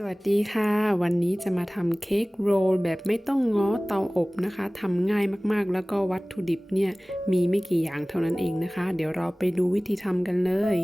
สวัสดีค่ะ วันนี้จะมาทำเค้กโรลแบบไม่ต้องง้อเตาอบนะคะทำง่ายมากๆ แล้วก็วัตถุดิบเนี่ยมีไม่กี่อย่างเท่านั้นเองนะคะ เดี๋ยวเราไปดูวิธีทำกันเลย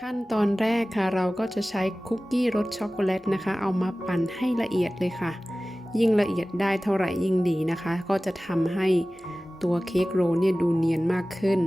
ขั้นตอนแรกค่ะ เราก็จะใช้คุกกี้รสช็อกโกแลตนะคะ เอามาปั่นให้ละเอียดเลยค่ะ ยิ่งละเอียดได้เท่าไหร่ยิ่งดีนะคะ ก็จะทำให้ตัวเค้กโรลเนี่ยดูเนียนมากขึ้น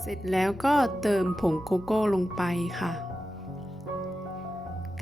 เสร็จแล้วก็เติมผงโกโก้ลงไปค่ะ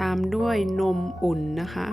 ตามด้วยนมอุ่นนะคะ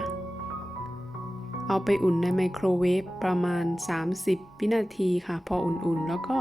เอาไปอุ่นในไมโครเวฟประมาณ 30 วินาทีค่ะ พออุ่นๆ แล้วก็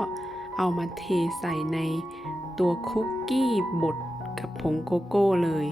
เอามาเทใส่ในตัวคุกกี้บดกับผงโกโก้เลย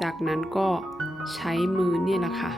จากนั้นก็ใช้มือเนี่ยแหละค่ะ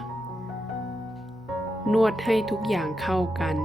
นวดให้ทุกอย่างเข้ากัน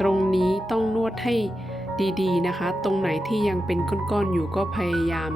ตรงนี้ต้องนวดให้ดีๆนะคะ ตรงไหนที่ยังเป็นก้อนๆอยู่ก็พยายาม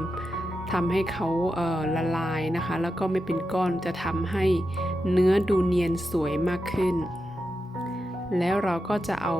ทำให้เขาเละลายนะคะ แล้วก็ไม่เป็นก้อนจะทำให้เนื้อดูเนียนสวยมากขึ้น แล้วเราก็จะเอา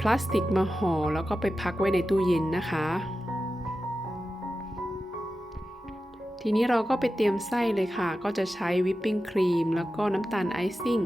พลาสติกมาห่อแล้วก็ไปพักไว้ในตู้เย็นนะคะ ทีนี้เราก็ไปเตรียมไส้เลยค่ะ ก็จะใช้วิปปิ้งครีมแล้วก็น้ำตาลไอซิ่ง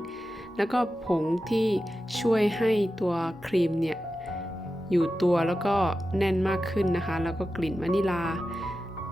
แล้วก็ผงที่ช่วยให้ตัวครีมเนี่ยอยู่ตัวแล้วก็แน่นมากขึ้นนะคะ แล้วก็กลิ่นวานิลา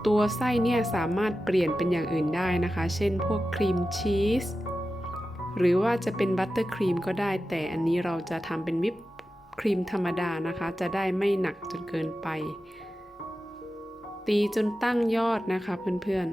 ตัวไส้เนี่ยสามารถเปลี่ยนเป็นอย่างอื่นได้นะคะ เช่นพวกครีมชีสหรือว่าจะเป็นบัตเตอร์ครีมก็ได้ แต่อันนี้เราจะทำเป็นวิปครีมธรรมดานะคะ จะได้ไม่หนักจนเกินไป ตีจนตั้งยอดนะคะเพื่อน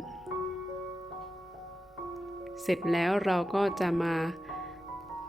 ๆ เสร็จแล้วเราก็จะมา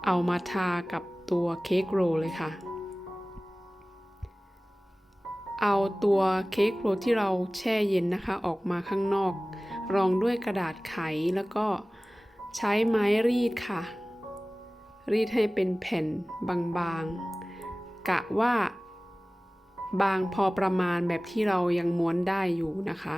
เอามาทากับตัวเค้กโรลเลยค่ะ เอาตัวเค้กโรลที่เราแช่เย็นนะคะออกมาข้างนอก รองด้วยกระดาษไขแล้วก็ใช้ไม้รีดค่ะ รีดให้เป็นแผ่นบางๆ กะว่าบางพอประมาณแบบที่เรายังม้วนได้อยู่นะคะ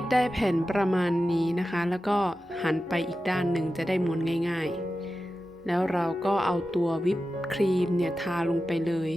ดได้แผ่นประมาณนี้นะคะ แล้วก็หันไปอีกด้านหนึ่งจะได้ม้วนง่าย ๆ แล้วเราก็เอาตัววิปครีมเนี่ยทาลงไปเลย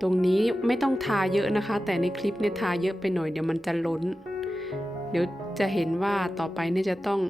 ตรงนี้ไม่ต้องทาเยอะนะคะ แต่ในคลิปเนี่ยทาเยอะไปหน่อยเดี๋ยวมันจะล้น เดี๋ยวจะเห็นว่าต่อไปเนี่ยจะต้อง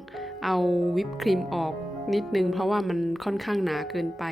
เอาวิปครีมออกนิดนึง เพราะว่ามันค่อนข้างหนาเกินไป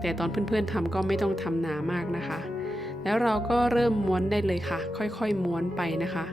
แต่ตอนเพื่อนๆทำก็ไม่ต้องทำหนามากนะคะ แล้วเราก็เริ่มม้วนได้เลยค่ะ ค่อยๆม้วนไปนะคะ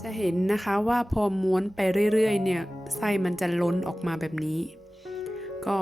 จะเห็นนะคะว่าพอม้วนไปเรื่อยๆ เนี่ยไส้มันจะล้นออกมาแบบนี้ ก็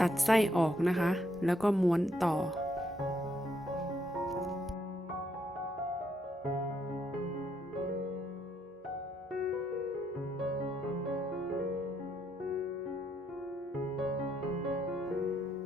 ตัดไส้ออกนะคะ แล้วก็ม้วนต่อ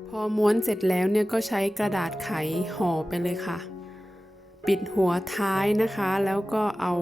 พอม้วนเสร็จแล้วเนี่ยก็ใช้กระดาษไขห่อไปเลยค่ะ ปิดหัวท้ายนะคะ แล้วก็เอา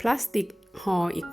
พลาสติกห่ออีก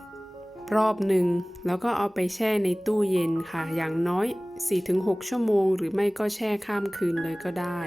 รอบหนึ่งแล้วก็เอาไปแช่ในตู้เย็นค่ะ อย่างน้อย 4-6 ชั่วโมง หรือไม่ก็แช่ข้ามคืนเลยก็ได้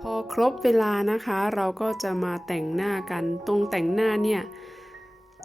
พอครบเวลานะคะเราก็จะมาแต่งหน้ากันตรงแต่งหน้าเนี่ย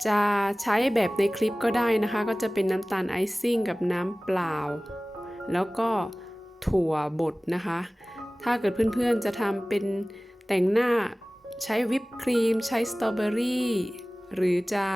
จะใช้แบบในคลิปก็ได้นะคะ ก็จะเป็นน้ำตาลไอซิ่งกับน้ำเปล่า แล้วก็ถั่วบดนะคะ ถ้าเกิดเพื่อนๆจะทำเป็นแต่งหน้า ใช้วิปครีม ใช้สตรอเบอรี่หรือจะ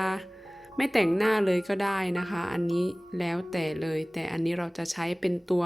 ไม่แต่งหน้าเลยก็ได้นะคะ อันนี้แล้วแต่เลย แต่อันนี้เราจะใช้เป็นตัว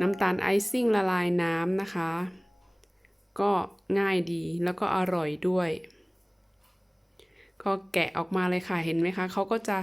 น้ำตาลไอซิ่งละลายน้ำนะคะ ก็ง่ายดีแล้วก็อร่อยด้วย ก็แกะออกมาเลยค่ะเห็นไหมคะเขาก็จะ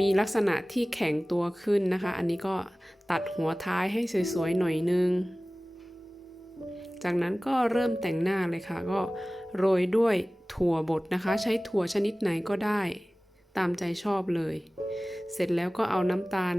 มีลักษณะที่แข็งตัวขึ้นนะคะ อันนี้ก็ตัดหัวท้ายให้สวยๆหน่อยนึง จากนั้นก็เริ่มแต่งหน้าเลยค่ะ ก็โรยด้วยถั่วบดนะคะ ใช้ถั่วชนิดไหนก็ได้ ตามใจชอบเลย เสร็จแล้วก็เอาน้ำตาล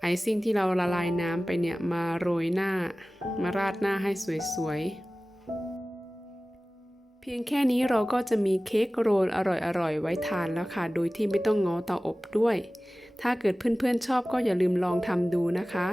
ไอซิ่งที่เราละลายน้ำไปเนี่ยมาโรยหน้า มาราดหน้าให้สวยๆ เพียงแค่นี้เราก็จะมีเค้กโรลอร่อยๆ ไว้ทานแล้วค่ะ โดยที่ไม่ต้องง้อเตาอบด้วย ถ้าเกิดเพื่อนๆชอบก็อย่าลืมลองทำดูนะคะ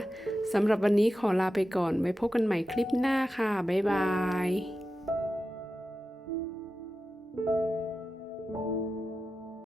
สำหรับวันนี้ขอลาไปก่อนไว้พบกันใหม่คลิปหน้าค่ะ บ๊ายบาย